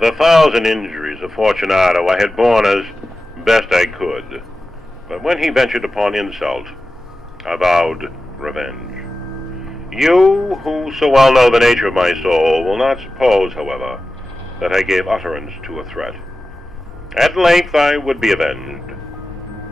The thousand injuries of Fortunato I had borne as best I could, but when he ventured upon insult, I vowed revenge. You, who so well know the nature of my soul, will not suppose, however, that I gave utterance to a threat. At length I would be avenged.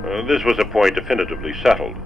Uh, this was a point definitively settled.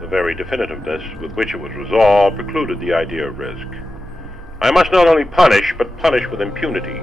The very definitiveness with which it was resolved precluded the idea of risk. I must not only punish, but punish with impunity.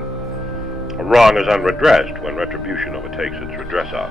A wrong is unredressed when retribution overtakes its redressor.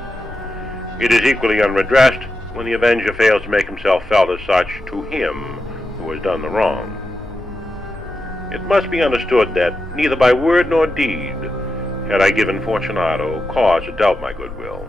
It is equally unredressed when the avenger fails to make himself felt as such to him who has done the wrong. It must be understood that neither by word nor deed had I given Fortunato cause to doubt my goodwill.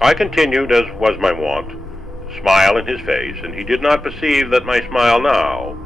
I continued, as was my wont, to smile in his face, and he did not perceive that my smile now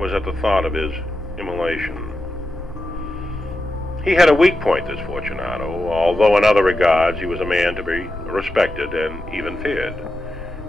was at the thought of his immolation. He had a weak point, this Fortunato, although in other regards he was a man to be respected and even feared.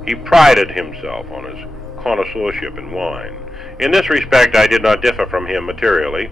He prided himself on his connoisseurship in wine. In this respect I did not differ from him materially.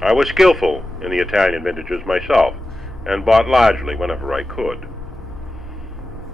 I was skilful in the Italian vintages myself, and bought largely whenever I could.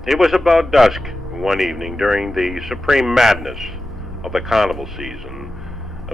It was about dusk one evening during the supreme madness of the carnival season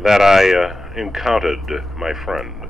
that I uh, encountered my friend.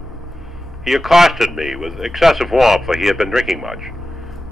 He accosted me with excessive warmth, for he had been drinking much.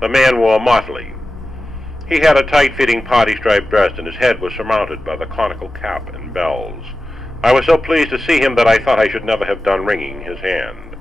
The man wore motley. He had a tight-fitting party-striped dress, and his head was surmounted by the conical cap and bells. I was so pleased to see him that I thought I should never have done wringing his hand.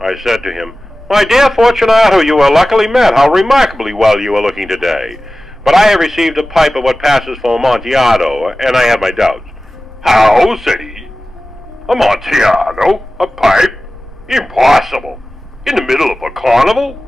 I said to him, My dear Fortunato, you are luckily met. How remarkably well you are looking today. But I have received a pipe of what passes for Amontillado, and I have my doubts. How, said he. Amontillado? A pipe? Impossible! In the middle of a carnival?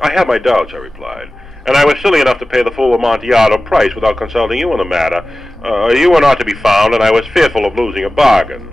I have my doubts, I replied, and I was silly enough to pay the full Amontillado price without consulting you on the matter. Uh, you were not to be found, and I was fearful of losing a bargain.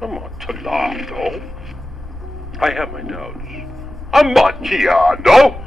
Amontillado? I have my doubts. Amontillado?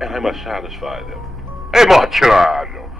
And I must satisfy them. Amontillado?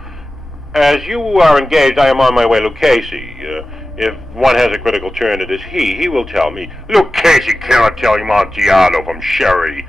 As you are engaged, I am on my way, Lucchese. Uh, if one has a critical turn, it is he. He will tell me. Lucchese cannot tell Amontillado from Sherry.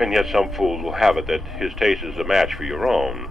And yet some fools will have it that his taste is a match for your own.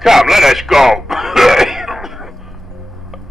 Come, let us go.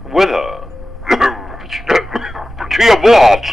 Whither? to your vault.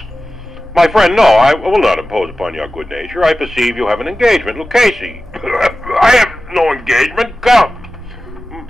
My friend, no, I will not impose upon your good nature. I perceive you have an engagement. Lucchese. I have no engagement. Come.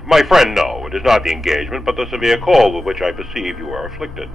My friend, no, it is not the engagement, but the severe cold with which I perceive you are afflicted.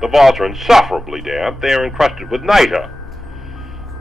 The vaults are insufferably damp. They are encrusted with nitre.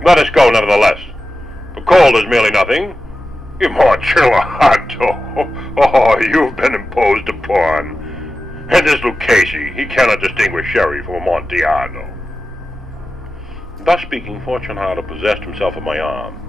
Let us go, nevertheless. The cold is merely nothing. Amontillado! Oh, you've been imposed upon. And this Lucchese, he cannot distinguish Sherry from Amontillado. Thus speaking, Fortunato possessed himself of my arm.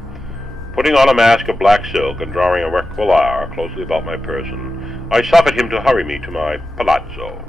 Putting on a mask of black silk and drawing a roquelaire closely about my person, I suffered him to hurry me to my palazzo.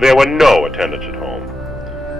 There were no attendants at home.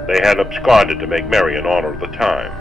They had absconded to make merry in honor of the time.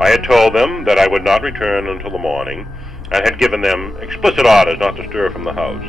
I had told them that I would not return until the morning, and had given them explicit orders not to stir from the house.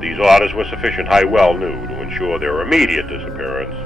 These orders were sufficient, I well knew, to ensure their immediate disappearance,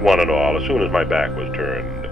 one and all, as soon as my back was turned.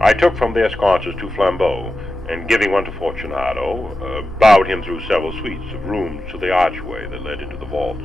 I took from their sconces two flambeaux, and giving one to Fortunato, uh, bowed him through several suites of rooms to the archway that led into the vaults.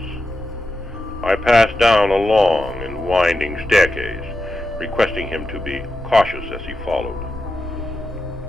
I passed down a long and winding staircase, requesting him to be cautious as he followed.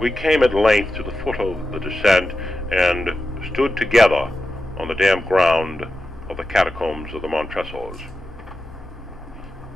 We came at length to the foot of the descent, and stood together on the damp ground of the catacombs of the Montresors.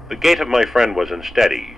The gait of my friend was unsteady,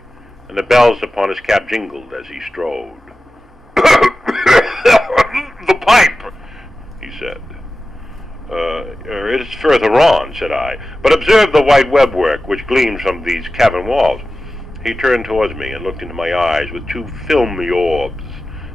and the bells upon his cap jingled as he strode. the pipe, he said. Uh, it is further on, said I, but observe the white webwork which gleams from these cavern walls. He turned towards me and looked into my eyes with two filmy orbs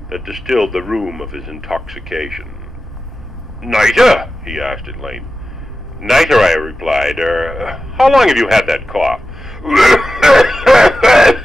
that distilled the rheum of his intoxication. Nitre? he asked at length. Nitre, I replied. Er, how long have you had that cough?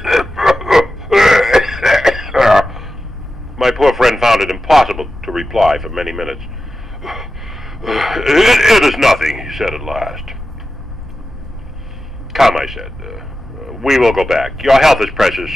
My poor friend found it impossible to reply for many minutes. It, it is nothing, he said at last. Come, I said. Uh, we will go back. Your health is precious.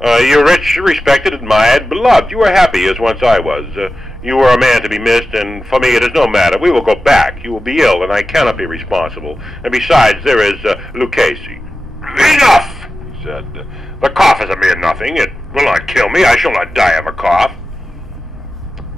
Uh, you're rich, respected, admired, beloved. You are happy as once I was. Uh, you were a man to be missed, and for me it is no matter. We will go back. You will be ill, and I cannot be responsible. And besides, there is uh, Lucchese. Enough, he said. The cough is a mere nothing. It will not kill me. I shall not die of a cough.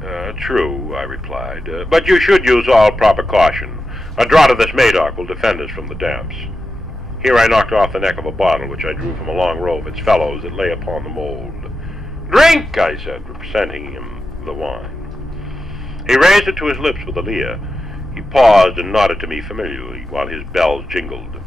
Uh, true, I replied. Uh, but you should use all proper caution. A draught of this Medoc will defend us from the damps. Here I knocked off the neck of a bottle which I drew from a long row of its fellows that lay upon the mold. Drink, I said, presenting him the wine. He raised it to his lips with a leer. He paused and nodded to me familiarly while his bells jingled.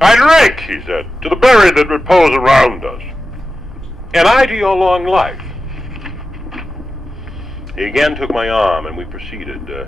I drink, he said, to the buried that repose around us. And I to your long life. He again took my arm, and we proceeded. Uh,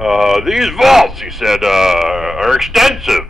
uh, these vaults, he said, uh, are extensive.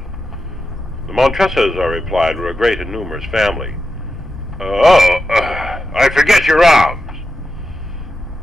The Montresors, I replied, were a great and numerous family. Uh, oh, uh, I forget your arms.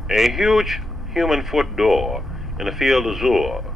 A huge human foot d'or in a field azure.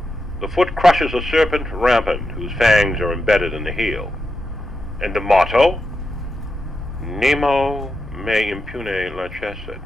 The foot crushes a serpent rampant whose fangs are embedded in the heel. And the motto? Nemo me impune lacessit.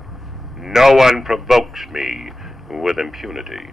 No one provokes me with impunity.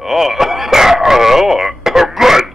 Oh, oh, good,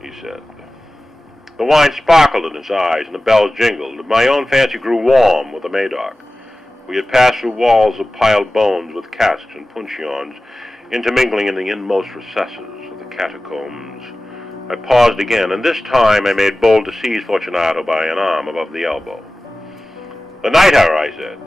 he said. The wine sparkled in his eyes and the bells jingled. My own fancy grew warm with the Medoc. We had passed through walls of piled bones with casks and puncheons, intermingling in the inmost recesses of the catacombs. I paused again, and this time I made bold to seize Fortunato by an arm above the elbow. The nitre, I said.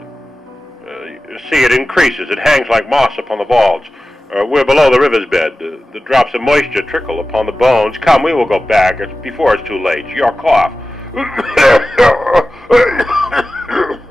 Uh, see, it increases. It hangs like moss upon the vaults. Uh, we're below the river's bed. Uh, the drops of moisture trickle upon the bones. Come, we will go back it's before it's too late. Your cough.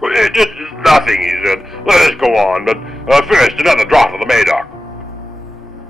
it is nothing, he said. Let us go on, but uh, first another draught of the Medoc.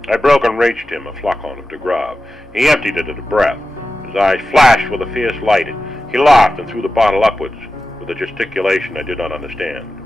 I broke and reached him a flacon of de Grave. He emptied it at a breath. His eyes flashed with a fierce light. He laughed and threw the bottle upwards with a gesticulation I did not understand.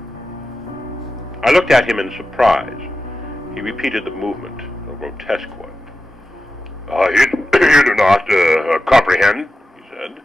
I looked at him in surprise. He repeated the movement, a grotesque one. Uh, you, you do not uh, comprehend, he said.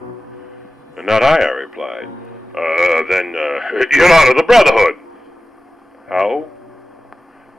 Not I, I replied. Uh, then uh, you're not of the Brotherhood. How?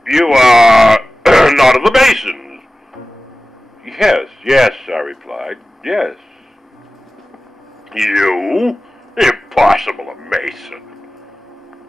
You are not of the Masons. Yes, yes, I replied. Yes. You? Impossible, a Mason.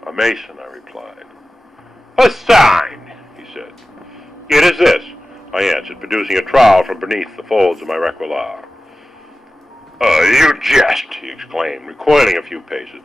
A Mason, I replied. A sign, he said. It is this, I answered, producing a trowel from beneath the folds of my roquelaire. Uh, you jest, he exclaimed, recoiling a few paces.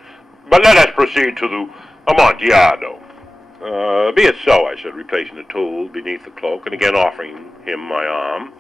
But let us proceed to the Amontillado. Uh, be it so, I said, replacing the tool beneath the cloak and again offering him my arm.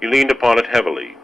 He leaned upon it heavily.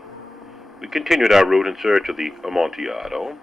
We continued our route in search of the Amontillado.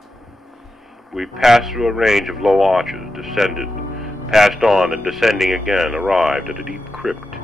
We passed through a range of low arches, descended, passed on, and descending again, arrived at a deep crypt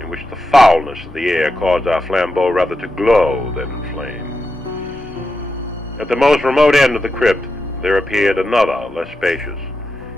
in which the foulness of the air caused our flambeau rather to glow than flame. At the most remote end of the crypt there appeared another, less spacious.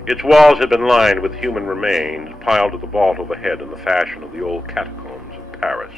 Its walls had been lined with human remains piled to the vault overhead in the fashion of the old catacombs of Paris.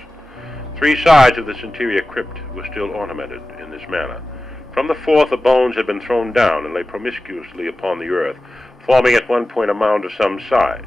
Three sides of this interior crypt were still ornamented in this manner. From the fourth the bones had been thrown down and lay promiscuously upon the earth, forming at one point a mound of some size.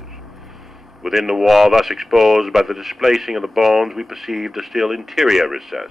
Within the wall thus exposed by the displacing of the bones we perceived a still interior recess,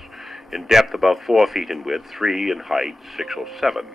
in depth about four feet in width, three in height, six or seven.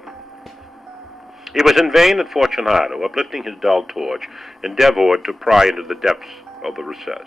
It was in vain that Fortunato, uplifting his dull torch, endeavored to pry into the depths of the recess.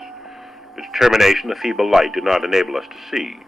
Its termination the feeble light did not enable us to see.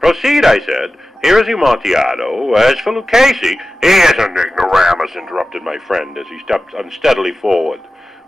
Proceed, I said. Here is Amontillado. As for Lucchese, he is an ignoramus, interrupted my friend as he stepped unsteadily forward,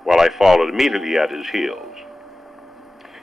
while I followed immediately at his heels.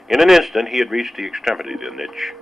In an instant he had reached the extremity of the niche,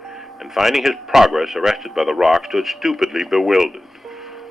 and finding his progress arrested by the rock, stood stupidly bewildered.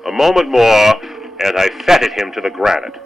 A moment more, as I fetted him to the granite.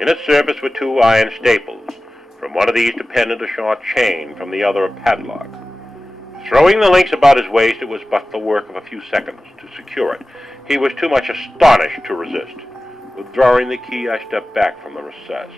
In its service were two iron staples. From one of these depended a short chain, from the other a padlock. Throwing the links about his waist, it was but the work of a few seconds to secure it. He was too much astonished to resist. Withdrawing the key, I stepped back from the recess.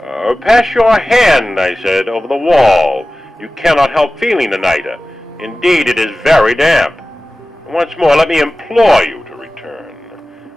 Uh, pass your hand, I said, over the wall. You cannot help feeling the niter. Indeed, it is very damp. Once more, let me implore you.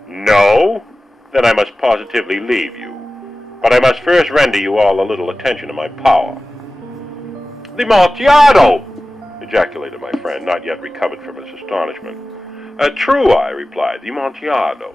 No? Then I must positively leave you. But I must first render you all a little attention to my power. The Amontillado! ejaculated my friend, not yet recovered from his astonishment. Uh, true, I replied, the Amontillado.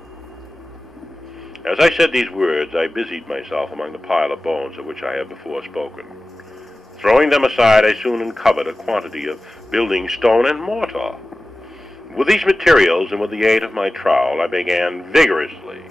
As I said these words, I busied myself among the pile of bones of which I have before spoken. Throwing them aside, I soon uncovered a quantity of building stone and mortar. With these materials and with the aid of my trowel, I began vigorously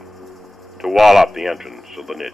to wall up the entrance of the niche.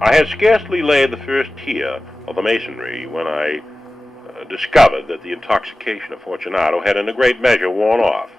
I had scarcely laid the first tier of the masonry when I uh, discovered that the intoxication of Fortunato had in a great measure worn off.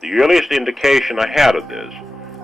The earliest indication I had of this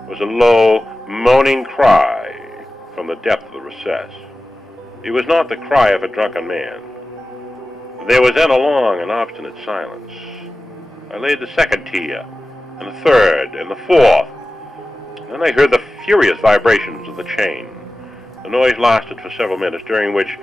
was a low, moaning cry from the depth of the recess. It was not the cry of a drunken man. There was then a long and obstinate silence. I laid the second tier, and the third, and the fourth. Then I heard the furious vibrations of the chain. The noise lasted for several minutes, during which,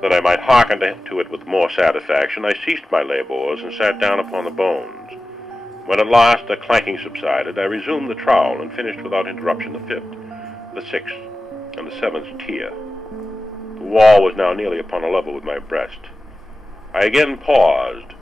that I might hearken to it with more satisfaction, I ceased my labors and sat down upon the bones. When at last the clanking subsided, I resumed the trowel and finished without interruption the fifth, the sixth, and the seventh tier. The wall was now nearly upon a level with my breast. I again paused,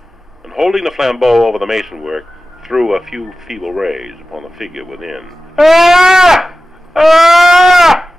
and holding the flambeau over the masonwork, threw a few feeble rays upon the figure within. Ah! Ah!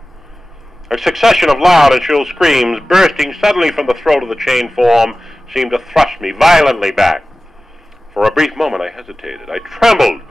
A succession of loud and shrill screams, bursting suddenly from the throat of the chained form, seemed to thrust me violently back. For a brief moment I hesitated. I trembled.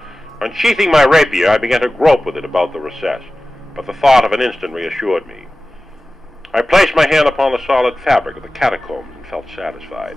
Unsheathing my rapier, I began to grope with it about the recess but the thought of an instant reassured me. I placed my hand upon the solid fabric of the catacombs and felt satisfied.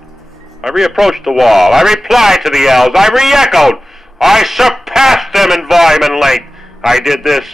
I reapproached the wall. I replied to the yells. I re-echoed. I surpassed them in volume and length. I did this,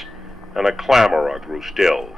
and the clamor grew still.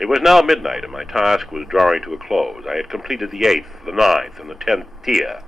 It was now midnight, and my task was drawing to a close. I had completed the eighth, the ninth, and the tenth tier.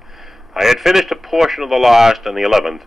I had finished a portion of the last and the eleventh,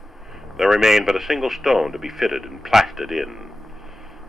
there remained but a single stone to be fitted and plastered in.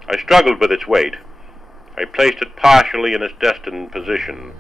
I struggled with its weight. I placed it partially in its destined position.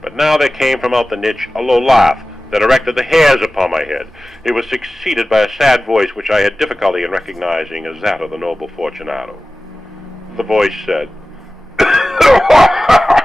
But now there came from out the niche a low laugh that erected the hairs upon my head. It was succeeded by a sad voice which I had difficulty in recognizing as that of the noble Fortunato. The voice said,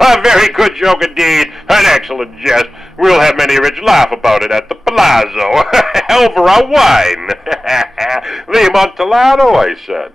A very good joke indeed. An excellent jest. We'll have many a rich laugh about it at the Palazzo. Over our wine. the Amontillado, I said.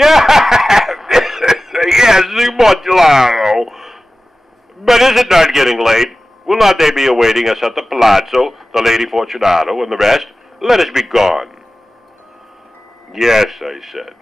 yes, the Amontillado. But is it not getting late? Will not they be awaiting us at the Palazzo, the Lady Fortunato, and the rest? Let us be gone. Yes, I said.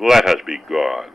Let us be gone.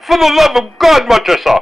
For the love of God, Montresor!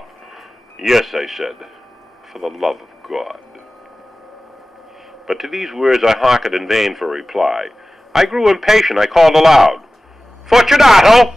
Yes, I said, for the love of God. But to these words I hearkened in vain for a reply. I grew impatient. I called aloud, Fortunato!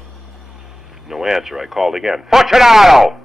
No answer. I called again, Fortunato!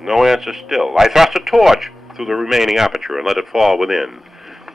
No answer still. I thrust a torch through the remaining aperture and let it fall within.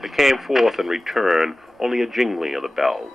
It came forth in return only a jingling of the bells.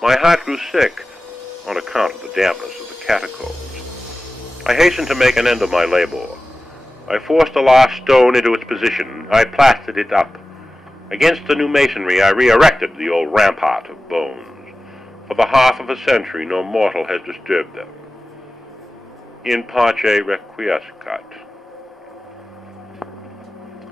My heart grew sick on account of the dampness of the catacombs. I hastened to make an end of my labor. I forced the last stone into its position. I plastered it up. Against the new masonry, I re-erected the old rampart of bones. For the half of a century, no mortal has disturbed them. In pace requiescat.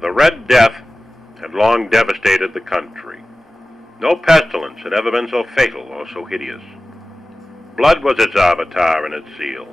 The Red Death had long devastated the country. No pestilence had ever been so fatal or so hideous. Blood was its avatar and its seal,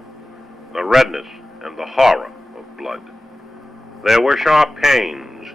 the redness and the horror of blood. There were sharp pains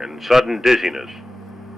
and sudden dizziness,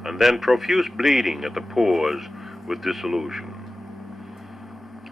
and then profuse bleeding at the pores with dissolution.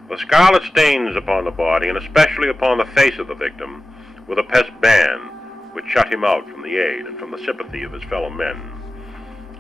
The scarlet stains upon the body, and especially upon the face of the victim, were the pest ban which shut him out from the aid and from the sympathy of his fellow men.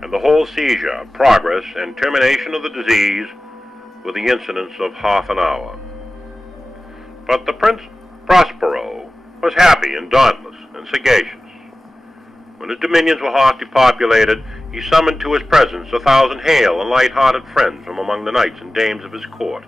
and the whole seizure, progress, and termination of the disease were the incidents of half an hour. But the Prince Prospero was happy and dauntless and sagacious. When his dominions were hotly populated, he summoned to his presence a thousand hale and light-hearted friends from among the knights and dames of his court,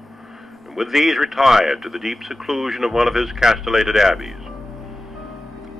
and with these retired to the deep seclusion of one of his castellated abbeys.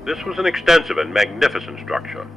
This was an extensive and magnificent structure,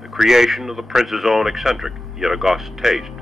the creation of the prince's own eccentric yet august taste.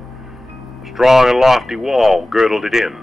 A strong and lofty wall girdled it in.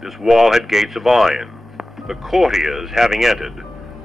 This wall had gates of iron. The courtiers, having entered,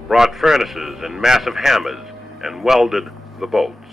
brought furnaces and massive hammers and welded the bolts.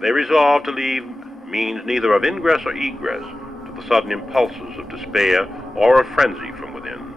They resolved to leave means neither of ingress or egress to the sudden impulses of despair or of frenzy from within.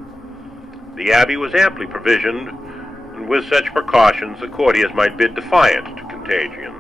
The abbey was amply provisioned, and with such precautions the courtiers might bid defiance to contagion.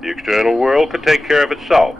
The external world could take care of itself.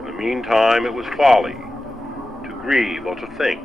In the meantime, it was folly to grieve or to think.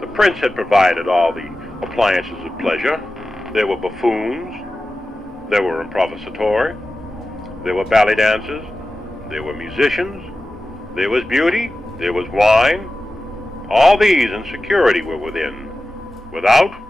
The prince had provided all the appliances of pleasure. There were buffoons, there were improvisatori, there were ballet dancers, there were musicians, there was beauty, there was wine. All these and security were within. Without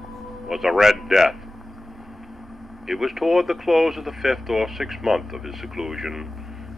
was a red death. It was toward the close of the fifth or sixth month of his seclusion,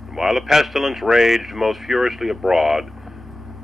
and while the pestilence raged most furiously abroad,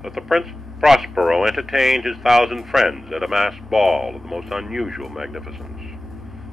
that the Prince Prospero entertained his thousand friends at a masked ball of the most unusual magnificence.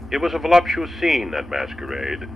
It was a voluptuous scene, that masquerade.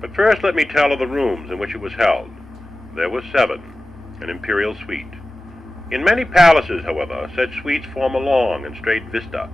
But first let me tell of the rooms in which it was held. There were seven, an imperial suite. In many palaces, however, such suites form a long and straight vista,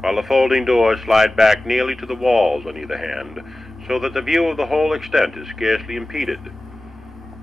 while the folding doors slide back nearly to the walls on either hand, so that the view of the whole extent is scarcely impeded.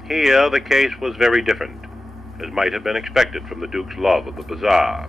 Here the case was very different as might have been expected from the Duke's love of the bizarre.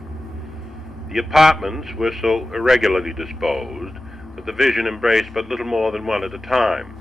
The apartments were so irregularly disposed that the vision embraced but little more than one at a time.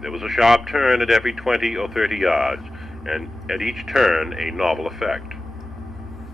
There was a sharp turn at every twenty or thirty yards, and at each turn a novel effect.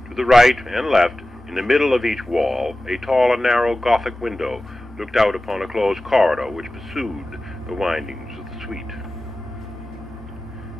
To the right and left, in the middle of each wall, a tall and narrow Gothic window looked out upon a closed corridor which pursued the windings of the suite.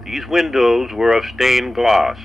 These windows were of stained glass,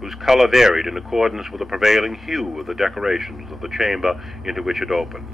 whose color varied in accordance with the prevailing hue of the decorations of the chamber into which it opened.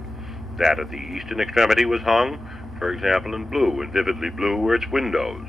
That at the eastern extremity was hung, for example, in blue, and vividly blue were its windows.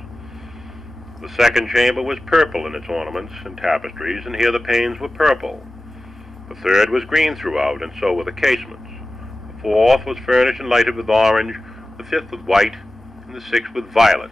The second chamber was purple in its ornaments and tapestries, and here the panes were purple. The third was green throughout, and so were the casements. The fourth was furnished and lighted with orange, the fifth with white, and the sixth with violet.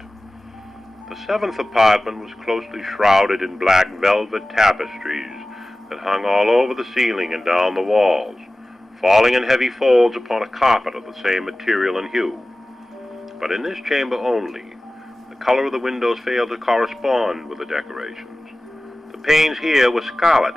The seventh apartment was closely shrouded in black velvet tapestries that hung all over the ceiling and down the walls, falling in heavy folds upon a carpet of the same material and hue. But in this chamber only, the color of the windows failed to correspond with the decorations. The panes here were scarlet,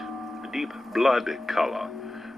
deep blood color.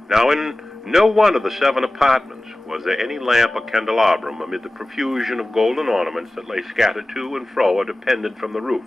Now in no one of the seven apartments was there any lamp or candelabrum amid the profusion of golden ornaments that lay scattered to and fro or depended from the roof.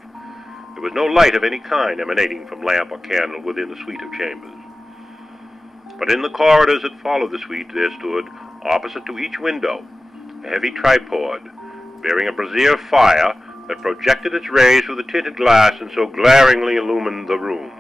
There was no light of any kind emanating from lamp or candle within the suite of chambers. But in the corridors that followed the suite there stood, opposite to each window, a heavy tripod bearing a brazier fire that projected its rays through the tinted glass and so glaringly illumined the room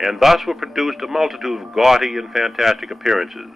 and thus were produced a multitude of gaudy and fantastic appearances.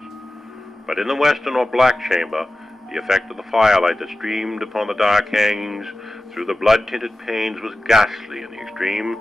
But in the western or black chamber, the effect of the firelight that streamed upon the dark hangings through the blood-tinted panes was ghastly in the extreme,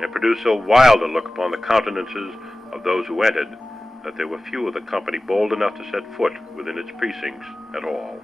and produced so wild a look upon the countenances of those who entered that there were few of the company bold enough to set foot within its precincts at all.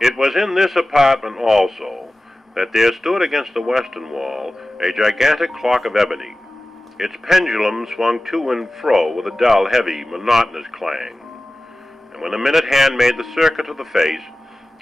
It was in this apartment also that there stood against the western wall a gigantic clock of ebony, its pendulum swung to and fro with a dull, heavy, monotonous clang. And when the minute hand made the circuit of the face,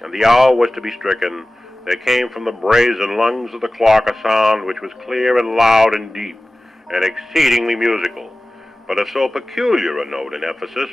and the hour was to be stricken, there came from the brazen lungs of the clock a sound which was clear and loud and deep, and exceedingly musical, but of so peculiar a note and emphasis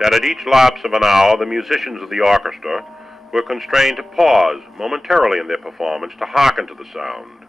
that at each lapse of an hour the musicians of the orchestra were constrained to pause momentarily in their performance to hearken to the sound.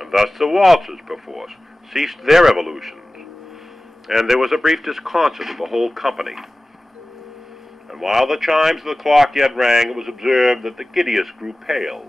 And thus the waltzes, perforce, ceased their evolutions, and there was a brief disconcert of the whole company. and while the chimes of the clock yet rang, it was observed that the giddiest grew pale,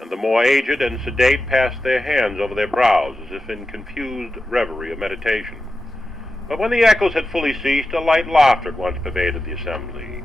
and the more aged and sedate passed their hands over their brows as if in confused reverie or meditation. But when the echoes had fully ceased, a light laughter at once pervaded the assembly.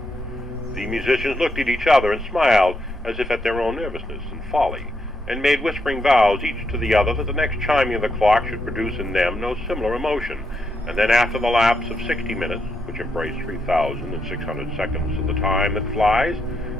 The musicians looked at each other and smiled as if at their own nervousness and folly, and made whispering vows each to the other that the next chiming of the clock should produce in them no similar emotion. And then after the lapse of sixty minutes, which embraced three thousand and six hundred seconds of the time that flies,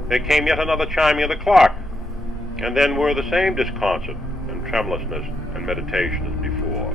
there came yet another chiming of the clock, and then were the same disconcert and tremulousness and meditation as before.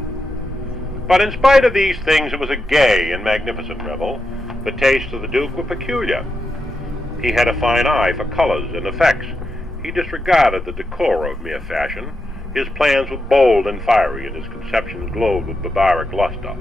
But in spite of these things, it was a gay and magnificent revel. The tastes of the Duke were peculiar. He had a fine eye for colors and effects. He disregarded the decorum of mere fashion. His plans were bold and fiery, and his conceptions glowed with barbaric luster.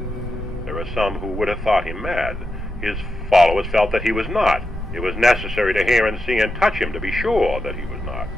There are some who would have thought him mad. His followers felt that he was not. It was necessary to hear and see and touch him to be sure that he was not.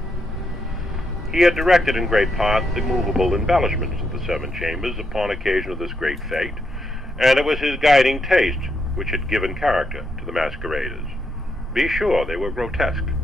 He had directed in great part the movable embellishments of the seven chambers upon occasion of this great fete, and it was his guiding taste which had given character to the masqueraders. Be sure they were grotesque.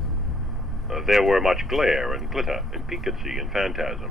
Uh, there were much glare and glitter and piquancy and phantasm,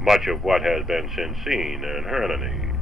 much of what has been since seen in Hernani.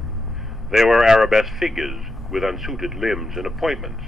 There were arabesque figures with unsuited limbs and appointments.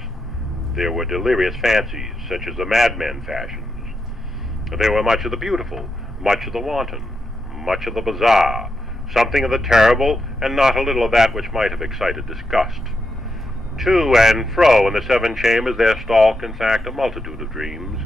There were delirious fancies, such as the madmen fashions. there were much of the beautiful, much of the wanton, much of the bizarre, something of the terrible, and not a little of that which might have excited disgust. To and fro in the seven chambers there stalk, in fact, a multitude of dreams,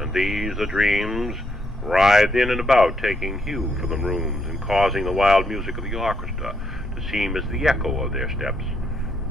and these, the dreams, writhe in and about, taking hue from the rooms, and causing the wild music of the orchestra to seem as the echo of their steps.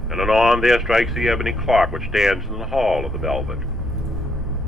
And anon there strikes the ebony clock which stands in the hall of the velvet.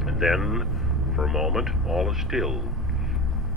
And then for a moment, all is still,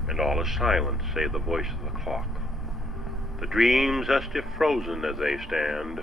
and all is silent save the voice of the clock. The dreams are stiff frozen as they stand,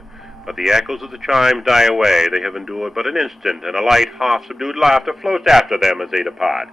but the echoes of the chimes die away. They have endured but an instant, and a light, half-subdued laughter floats after them as they depart.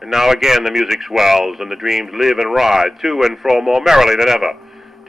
And now again the music swells, and the dreams live and writhe to and fro more merrily than ever,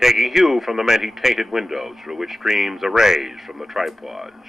taking hue from the many tainted windows through which streams the rays from the tripods.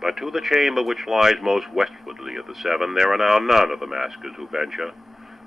But to the chamber which lies most westwardly of the seven there are now none of the maskers who venture,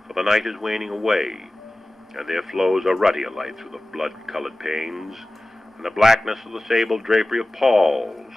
for the night is waning away, and there flows a ruddier light through the blood-colored panes, and the blackness of the sable drapery appalls.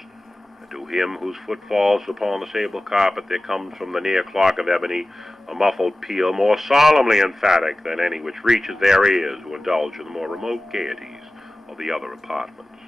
And to him whose foot falls upon the sable carpet there comes from the near clock of ebony a muffled peal more solemnly emphatic than any which reaches their ears who indulge in the more remote gaieties of the other apartments.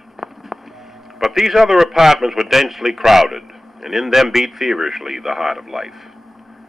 But these other apartments were densely crowded, and in them beat feverishly the heart of life.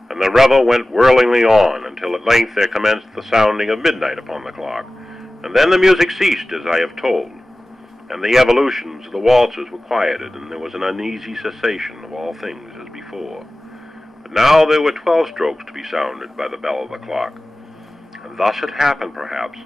And the revel went whirlingly on until at length there commenced the sounding of midnight upon the clock, and then the music ceased, as I have told, and the evolutions of the waltzers were quieted, and there was an uneasy cessation of all things as before. But now there were twelve strokes to be sounded by the bell of the clock, and thus it happened, perhaps,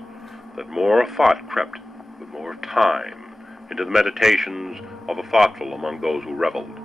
that more of thought crept with more of time into the meditations of the thoughtful among those who reveled.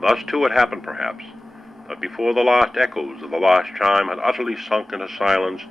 Thus, too, it happened, perhaps, that before the last echoes of the last chime had utterly sunk into silence,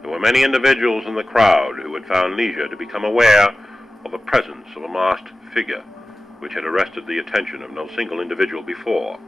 there were many individuals in the crowd who had found leisure to become aware of the presence of a masked figure which had arrested the attention of no single individual before.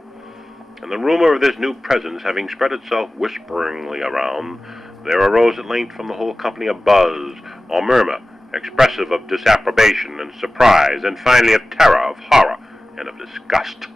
And the rumor of this new presence having spread itself whisperingly around, there arose at length from the whole company a buzz or murmur expressive of disapprobation and surprise, and finally of terror, of horror, and of disgust.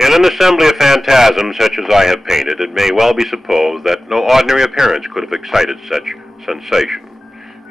In an assembly of phantasms such as I have painted, it may well be supposed that no ordinary appearance could have excited such sensation.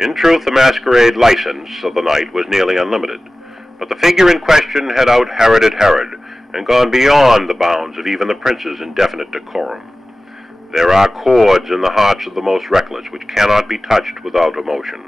In truth, the masquerade license of the night was nearly unlimited, but the figure in question had out-Heroded Herod, and gone beyond the bounds of even the prince's indefinite decorum. There are chords in the hearts of the most reckless which cannot be touched without emotion.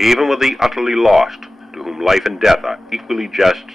Even with the utterly lost, to whom life and death are equally jests,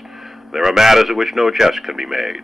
there are matters at which no jest can be made.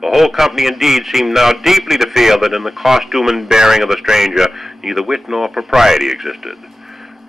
The whole company indeed seemed now deeply to feel that in the costume and bearing of the stranger neither wit nor propriety existed.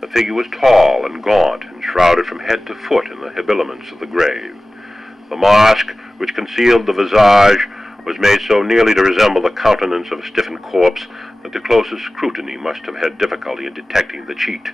The figure was tall and gaunt, and shrouded from head to foot in the habiliments of the grave. The mask, which concealed the visage, was made so nearly to resemble the countenance of a stiffened corpse that the closest scrutiny must have had difficulty in detecting the cheat.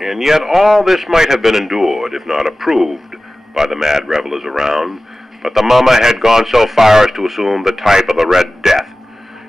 And yet all this might have been endured, if not approved, by the mad revelers around, but the mummer had gone so far as to assume the type of the Red Death.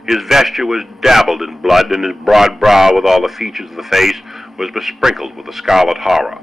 His vesture was dabbled in blood, and his broad brow, with all the features of the face, was besprinkled with a scarlet horror.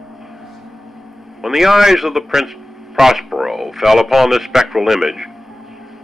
When the eyes of the Prince Prospero fell upon this spectral image,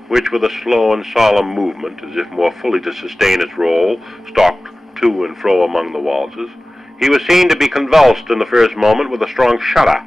which with a slow and solemn movement, as if more fully to sustain its role, stalked to and fro among the waltzes, he was seen to be convulsed in the first moment with a strong shudder,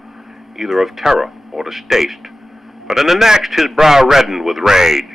either of terror or distaste. But in the next his brow reddened with rage.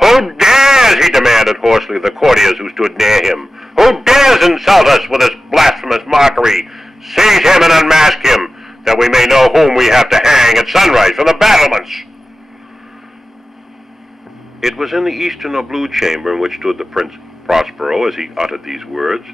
Who dares, he demanded hoarsely of the courtiers who stood near him, who dares insult us with this blasphemous mockery? Seize him and unmask him, that we may know whom we have to hang at sunrise from the battlements. It was in the eastern or blue chamber in which stood the Prince Prospero as he uttered these words.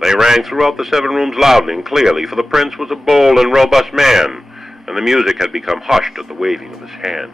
They rang throughout the seven rooms loudly and clearly, for the prince was a bold and robust man, and the music had become hushed at the waving of his hand.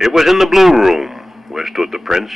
It was in the blue room where stood the prince,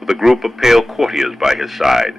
with a group of pale courtiers by his side.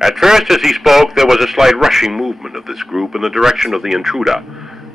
At first, as he spoke, there was a slight rushing movement of this group in the direction of the intruder,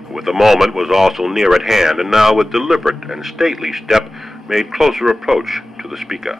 who at the moment was also near at hand, and now with deliberate and stately step made closer approach to the speaker.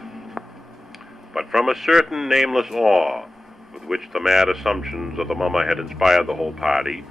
But from a certain nameless awe with which the mad assumptions of the mummer had inspired the whole party,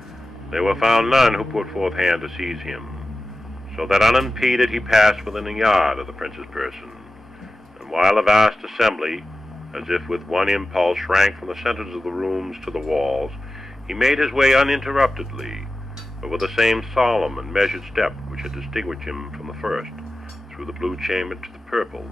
there were found none who put forth hand to seize him, so that unimpeded he passed within a yard of the prince's person while the vast assembly, as if with one impulse, shrank from the centers of the rooms to the walls, he made his way uninterruptedly, but with the same solemn and measured step which had distinguished him from the first, through the blue chamber to the purple,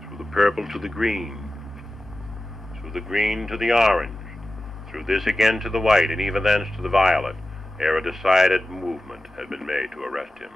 through the purple to the green, through the green to the orange, through this again to the white, and even thence to the violet, ere a decided movement had been made to arrest him.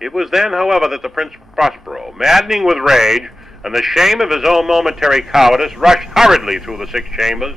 It was then, however, that the Prince Prospero, maddening with rage, and the shame of his own momentary cowardice rushed hurriedly through the six chambers,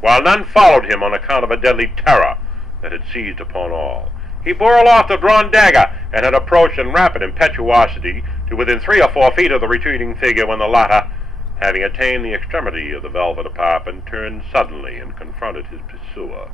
while none followed him on account of a deadly terror that had seized upon all. He bore aloft a drawn dagger, and had approached in rapid impetuosity to within three or four feet of the retreating figure when the latter, having attained the extremity of the velvet apartment, turned suddenly and confronted his pursuer.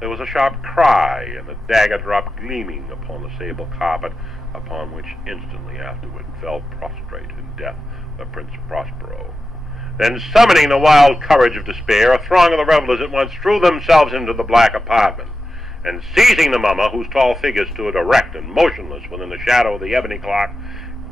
There was a sharp cry, and the dagger dropped gleaming upon the sable carpet, upon which instantly afterward fell prostrate in death the Prince Prospero. Then, summoning the wild courage of despair, a throng of the revelers at once threw themselves into the black apartment, and seizing the mummer, whose tall figure stood erect and motionless within the shadow of the ebony clock,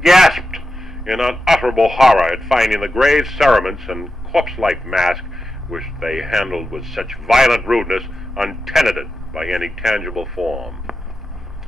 gasped in unutterable horror at finding the grave cerements and corpse-like mask which they handled with such violent rudeness untenanted by any tangible form.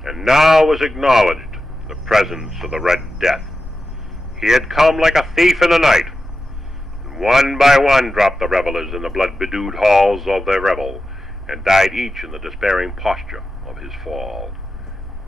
And now was acknowledged the presence of the Red Death. He had come like a thief in the night. And one by one dropped the revelers in the blood-bedewed halls of their revel, and died each in the despairing posture of his fall.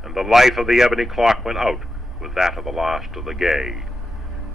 And the life of the ebony clock went out with that of the last of the gay.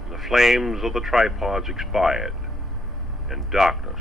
And the flames of the tripods expired, and darkness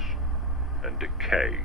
and decay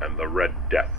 and the Red Death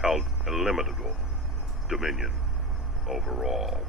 held illimitable dominion over all.